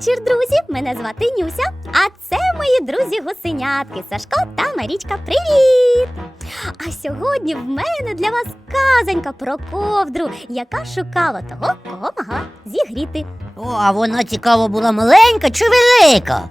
Вечір, друзі! Мене звати Нюся, а це мої друзі гусенятки Сашко та Марічка. Привіт! А сьогодні в мене для вас казонька про ковдру, яка шукала того, кого могла зігріти. О, а вона цікаво була маленька чи велика?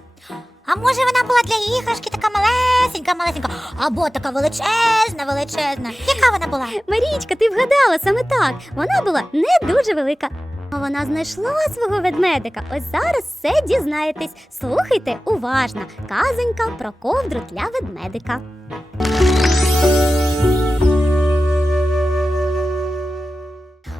А може вона була для іграшки така малесенька, малесенька, або така величезна, величезна. Яка вона була? Марічка, ти вгадала саме так. Вона була не дуже велика. А Вона знайшла свого ведмедика. Ось зараз все дізнаєтесь. Слухайте уважно. Казонька про ковдру для ведмедика.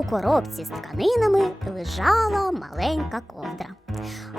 У коробці з тканинами лежала маленька ковдра.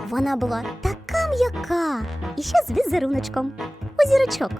Вона була така м'яка і ще з візеруночком. Озірочок.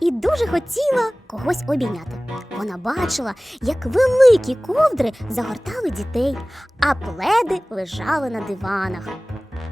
І дуже хотіла когось обійняти. Вона бачила, як великі ковдри загортали дітей, а пледи лежали на диванах,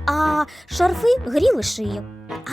а шарфи гріли шию.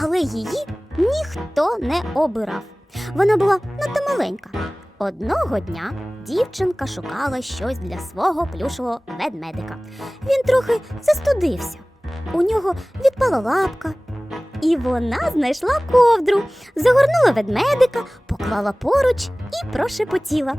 Але її ніхто не обирав. Вона була надто маленька. Одного дня дівчинка шукала щось для свого плюшового ведмедика. Він трохи застудився. У нього відпала лапка, і вона знайшла ковдру, загорнула ведмедика, поклала поруч і прошепотіла.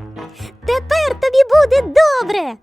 Тепер тобі буде добре.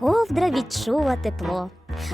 Ковдра відчула тепло.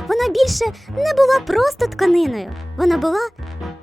Вона більше не була просто тканиною, вона була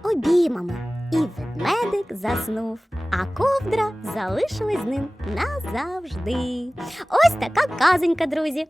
обіймами. І ведмедик заснув, а ковдра залишилась з ним назавжди. Ось така казонька, друзі.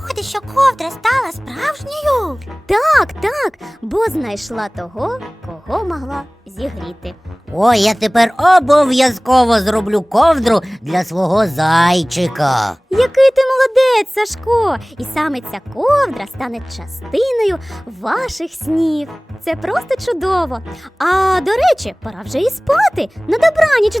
Що ковдра стала справжньою. Так, так, бо знайшла того, кого могла зігріти. Ой, я тепер обов'язково зроблю ковдру для свого зайчика. Який ти молодець, Сашко! І саме ця ковдра стане частиною ваших снів. Це просто чудово. А до речі, пора вже і спати. На добраніч,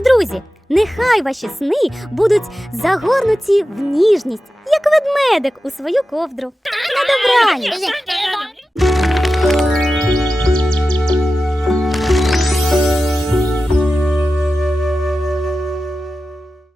друзі. Нехай ваші сни будуть загорнуті в ніжність, як ведмедик у свою ковдру. На добраніч!